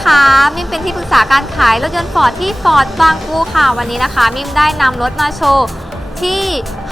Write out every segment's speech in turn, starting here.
มิมนะคะ มิมเป็นที่ปรึกษาการขายรถยนต์ฟอร์ดที่ฟอร์ดบางปูค่ะ วันนี้นะคะ มิมได้นำรถมาโชว์ที่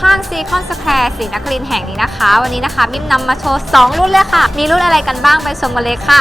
ห้างซีคอนสแควร์ศรีนครินทร์แห่งนี้นะคะ วันนี้นะคะ มิมนำมาโชว์ 2 รุ่นเลยค่ะ มีรุ่นอะไรกันบ้างไปชมกันเลยค่ะ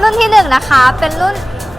รุ่นที่ 1 นะคะ เป็นรุ่น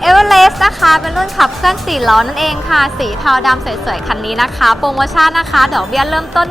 e v e r e s t นะคะ เป็นรุ่นขับเคลื่อน4ล้อนั่นเองค่ะ สีเทาดำสวยๆ คันนี้นะคะ โปรโมชั่นนะคะดอกเบี้ยเริ่มต้น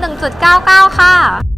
1.99 ค่ะ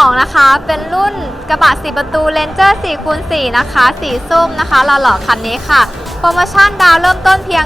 2 นะคะ เป็นรุ่นกระบะ 4 ประตู Ranger 4คูณ4นะคะ สีส้มนะคะหล่อๆคันนี้ค่ะ โปรโมชั่นดาวเริ่มต้นเพียง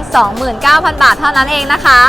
29,000 บาทเท่านั้นเองนะคะ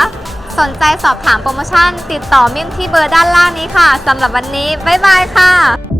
สนใจสอบถามโปรโมชั่นติดต่อมิมที่เบอร์ด้านล่างนี้ค่ะสำหรับวันนี้ บ๊ายบายค่ะ